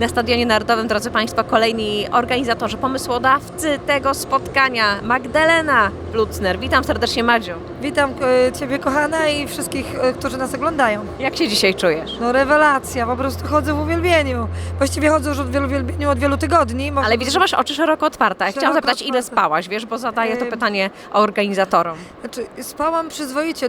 Na Stadionie Narodowym, drodzy Państwo, kolejni organizatorzy, pomysłodawcy tego spotkania. Magdalena Lucner. Witam serdecznie, Madziu. Witam e, Ciebie kochana i wszystkich, e, którzy nas oglądają. Jak się dzisiaj czujesz? No rewelacja, po prostu chodzę w uwielbieniu. Właściwie chodzę już od wielu uwielbieniu, od wielu tygodni. Mogę Ale widzę, że masz oczy szeroko otwarte. Ja Chciałam Szeroko zapytać, ile otwarte. spałaś, wiesz, bo zadaję to Ym. pytanie organizatorom. Znaczy, spałam przyzwoicie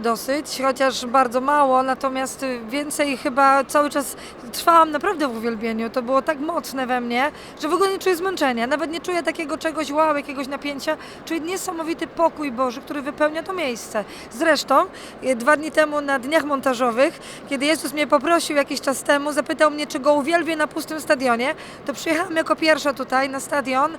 dosyć, chociaż bardzo mało, natomiast y, więcej chyba cały czas trwałam naprawdę w uwielbieniu. To było tak mocne we mnie, że w ogóle nie czuję zmęczenia. Nawet nie czuję takiego czegoś wow, jakiegoś napięcia. Czuję niesamowity pokój Boży, który wypełnia to miejsce. Zresztą y, dwa dni temu na dniach montażowych, kiedy Jezus mnie poprosił jakiś czas temu, zapytał mnie, czy go uwielbię na pustym stadionie, to przyjechałam jako pierwsza tutaj na stadion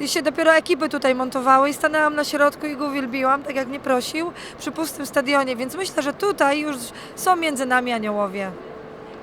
i się dopiero ekipy tutaj montowały i stanęłam na środku i go uwielbiłam, tak jak mnie prosił, przy pustym stadionie, więc myślę, że tutaj już są między nami aniołowie.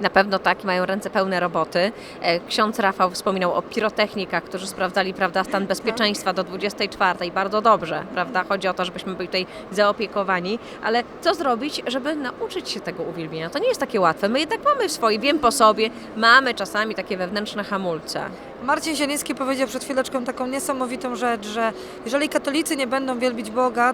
Na pewno tak, mają ręce pełne roboty. E, Ksiądz Rafał wspominał o pirotechnikach, którzy sprawdzali prawda, stan bezpieczeństwa do 24. Bardzo dobrze, prawda? Chodzi o to, żebyśmy byli tutaj zaopiekowani. Ale co zrobić, żeby nauczyć się tego uwielbienia? To nie jest takie łatwe. My jednak mamy swoje, wiem po sobie, mamy czasami takie wewnętrzne hamulce. Marcin Sieniecki powiedział przed chwileczką taką niesamowitą rzecz, że jeżeli katolicy nie będą wielbić Boga,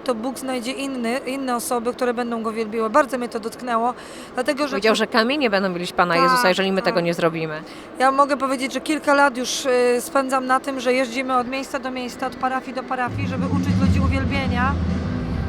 to Bóg znajdzie inny, inne osoby, które będą Go wielbiły. Bardzo mnie to dotknęło, dlatego że... Powiedział, że kamienie będą mielić Pana Tak, Jezusa, jeżeli my tak. tego nie zrobimy. Ja mogę powiedzieć, że kilka lat już y, spędzam na tym, że jeździmy od miejsca do miejsca, od parafii do parafii, żeby uczyć ludzi uwielbienia.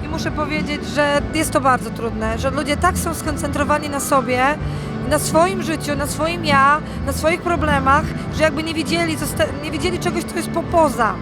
I muszę powiedzieć, że jest to bardzo trudne, że ludzie tak są skoncentrowani na sobie, na swoim życiu, na swoim ja, na swoich problemach, że jakby nie widzieli, nie widzieli czegoś, co jest po poza.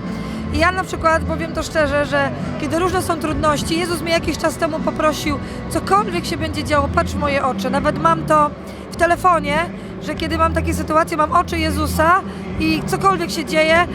I ja na przykład powiem to szczerze, że kiedy różne są trudności, Jezus mnie jakiś czas temu poprosił, cokolwiek się będzie działo, patrz w moje oczy. Nawet mam to w telefonie, że kiedy mam takie sytuacje, mam oczy Jezusa i cokolwiek się dzieje,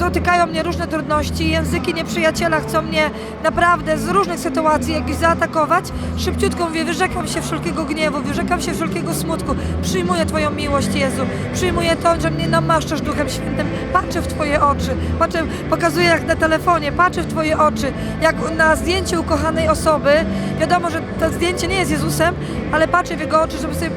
dotykają mnie różne trudności, języki nieprzyjaciela chcą mnie naprawdę z różnych sytuacji jakichś zaatakować. Szybciutko mówię, wyrzekam się wszelkiego gniewu, wyrzekam się wszelkiego smutku, przyjmuję Twoją miłość, Jezu, przyjmuję to, że mnie namaszczasz Duchem Świętym, patrzę w Twoje oczy, patrzę, pokazuję jak na telefonie, patrzę w Twoje oczy, jak na zdjęcie ukochanej osoby, wiadomo, że to zdjęcie nie jest Jezusem, ale patrzę w Jego oczy, żeby sobie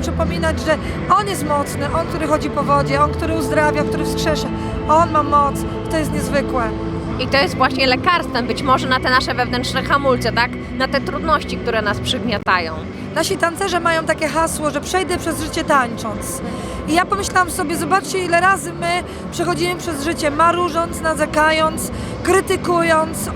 przypominać, że On jest mocny, On, który chodzi po wodzie, On, który uzdrawia, który wskrzesza, On ma moc, to jest niezwykłe. I to jest właśnie lekarstwem być może na te nasze wewnętrzne hamulce, tak? Na te trudności, które nas przygniatają. Nasi tancerze mają takie hasło, że przejdę przez życie tańcząc. I ja pomyślałam sobie, zobaczcie ile razy my przechodzimy przez życie marużąc, narzekając, krytykując,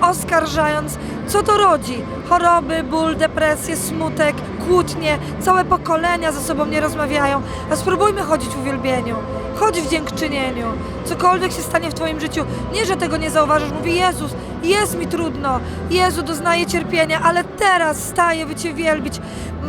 oskarżając. Co to rodzi? Choroby, ból, depresję, smutek, kłótnie, całe pokolenia ze sobą nie rozmawiają. A spróbujmy chodzić w uwielbieniu, chodź w dziękczynieniu. Cokolwiek się stanie w Twoim życiu, nie, że tego nie zauważysz. Mówi Jezus, jest mi trudno, Jezu, doznaję cierpienia, ale teraz staję, by Cię wielbić.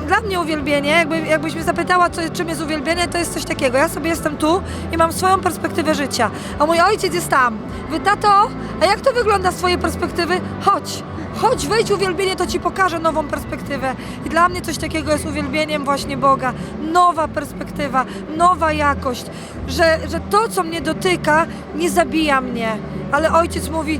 Dla mnie uwielbienie, jakby, jakbyś mnie zapytała, co, czym jest uwielbienie, to jest coś takiego. Ja sobie jestem tu i mam swoją perspektywę życia, a mój ojciec jest tam. Wy, tato, a jak to wygląda z Twojej perspektywy? Chodź, chodź, wejdź uwielbienie, to Ci pokażę nową perspektywę. I dla mnie coś takiego jest uwielbieniem właśnie Boga. Nowa perspektywa, nowa jakość, że, że to, co mnie dotyka, nie zabija mnie. Ale ojciec mówi,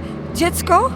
dziecko,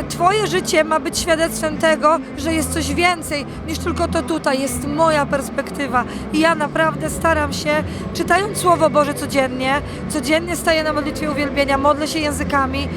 y, Twoje życie ma być świadectwem tego, że jest coś więcej niż tylko to tutaj. Jest moja perspektywa. I ja naprawdę staram się, czytając Słowo Boże codziennie, codziennie staję na modlitwie uwielbienia, modlę się językami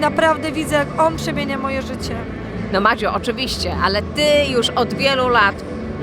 naprawdę widzę, jak On przemienia moje życie. No Madzio, oczywiście, ale ty już od wielu lat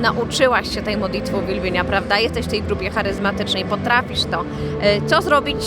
nauczyłaś się tej modlitwy uwielbienia, prawda? Jesteś w tej grupie charyzmatycznej, potrafisz to. E, Co zrobić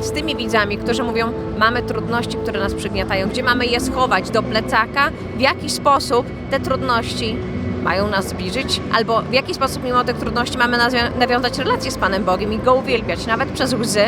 z tymi widzami, którzy mówią, mamy trudności, które nas przygniatają, gdzie mamy je schować do plecaka, w jaki sposób te trudności mają nas zbliżyć, albo w jaki sposób mimo tych trudności mamy nawiązać relację z Panem Bogiem i Go uwielbiać, nawet przez łzy.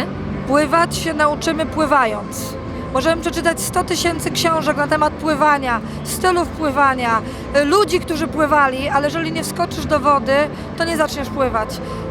Pływać się nauczymy pływając. Możemy przeczytać 100 tysięcy książek na temat pływania, stylów pływania, y, ludzi, którzy pływali, ale jeżeli nie wskoczysz do wody, to nie zaczniesz pływać.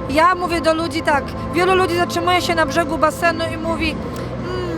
Ja mówię do ludzi tak, wielu ludzi zatrzymuje się na brzegu basenu i mówi "Mm,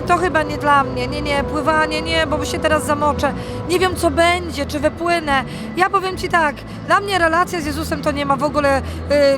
to chyba nie dla mnie, nie, nie, pływanie, nie, bo się teraz zamoczę, nie wiem co będzie, czy wypłynę. Ja powiem Ci tak, dla mnie relacja z Jezusem to nie ma w ogóle y,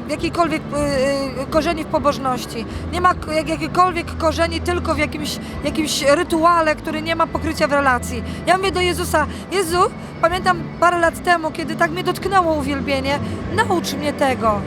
jakiejkolwiek y, y, korzeni w pobożności. Nie ma jakiejkolwiek korzeni tylko w jakimś, jakimś rytuale, który nie ma pokrycia w relacji. Ja mówię do Jezusa, Jezu, pamiętam parę lat temu, kiedy tak mnie dotknęło uwielbienie, naucz mnie tego.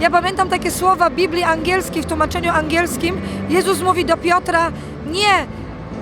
Ja pamiętam takie słowa Biblii angielskiej, w tłumaczeniu angielskim. Jezus mówi do Piotra, nie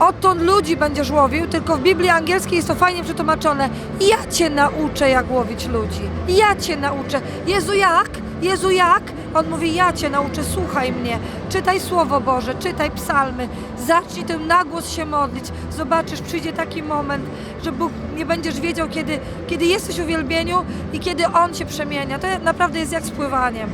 oto ludzi będziesz łowił, tylko w Biblii angielskiej jest to fajnie przetłumaczone. Ja cię nauczę, jak łowić ludzi. Ja cię nauczę. Jezu, jak? Jezu, jak? On mówi, ja cię nauczę, słuchaj mnie. Czytaj Słowo Boże, czytaj psalmy. Zacznij tym na głos się modlić. Zobaczysz, przyjdzie taki moment, że Bóg nie będziesz wiedział, kiedy, kiedy jesteś w uwielbieniu i kiedy On się przemienia. To naprawdę jest jak z pływaniem.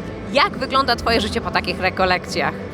Jak wygląda Twoje życie po takich rekolekcjach?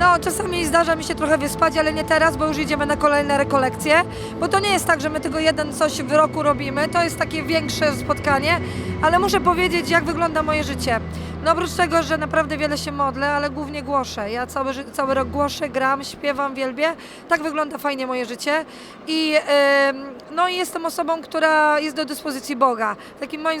No, czasami zdarza mi się trochę wyspać, ale nie teraz, bo już idziemy na kolejne rekolekcje. Bo to nie jest tak, że my tylko jeden coś w roku robimy. To jest takie większe spotkanie, ale muszę powiedzieć, jak wygląda moje życie. No oprócz tego, że naprawdę wiele się modlę, ale głównie głoszę. Ja cały, cały rok głoszę, gram, śpiewam, wielbię. Tak wygląda fajnie moje życie. I em, no jestem osobą, która jest do dyspozycji Boga. Takim moim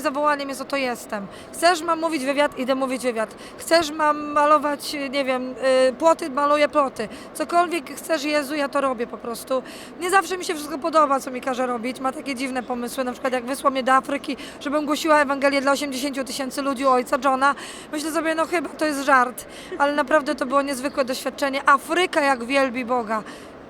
zawołaniem jest oto jestem. Chcesz, mam mówić wywiad, idę mówić wywiad. Chcesz, mam malować, nie wiem, y, płoty, maluję ploty. Cokolwiek chcesz, Jezu, ja to robię po prostu. Nie zawsze mi się wszystko podoba, co mi każe robić. Ma takie dziwne pomysły, na przykład jak wysłał mnie do Afryki, żebym głosiła Ewangelię dla 80 tysięcy ludzi ojca Johna. Myślę sobie, no chyba to jest żart, ale naprawdę to było niezwykłe doświadczenie. Afryka jak wielbi Boga.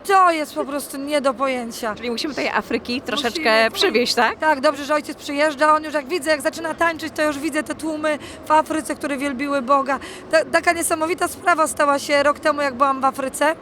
To jest po prostu nie do pojęcia. Czyli musimy tej Afryki troszeczkę Musimy. przywieźć, tak? Tak, dobrze, że ojciec przyjeżdża. On już jak widzę, jak zaczyna tańczyć, to już widzę te tłumy w Afryce, które wielbiły Boga. Ta, taka niesamowita sprawa stała się rok temu, jak byłam w Afryce,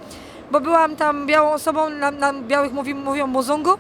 bo byłam tam białą osobą, na, na białych mówi, mówią muzungu.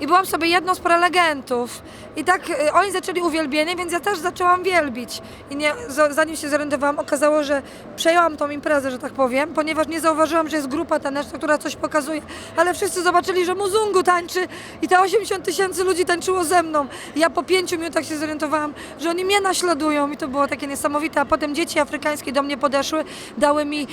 I byłam sobie jedną z prelegentów. I tak y, oni zaczęli uwielbienie, więc ja też zaczęłam wielbić. I nie, zanim się zorientowałam, okazało, że przejęłam tą imprezę, że tak powiem, ponieważ nie zauważyłam, że jest grupa taneczna, która coś pokazuje. Ale wszyscy zobaczyli, że Muzungu tańczy i te 80 tysięcy ludzi tańczyło ze mną. I ja po pięciu minutach się zorientowałam, że oni mnie naśladują i to było takie niesamowite. A potem dzieci afrykańskie do mnie podeszły, dały mi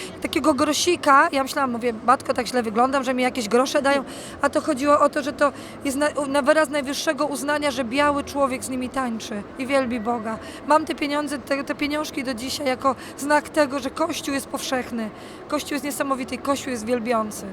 takiego grosika. Ja myślałam, mówię, matko, tak źle wyglądam, że mi jakieś grosze dają. A to chodziło o to, że to jest na, na wyraz najwyższego uznania, że biały człowiek z nimi tańczy i wielbi Boga. Mam te pieniądze, te, te pieniążki do dzisiaj jako znak tego, że Kościół jest powszechny. Kościół jest niesamowity, Kościół jest wielbiący.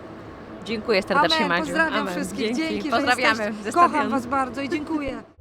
Dziękuję serdecznie, Amen. Madziu. Pozdrawiam Amen. wszystkich. Dzięki. Dzięki, że Pozdrawiamy jesteście. ze Kocham. Was bardzo i dziękuję.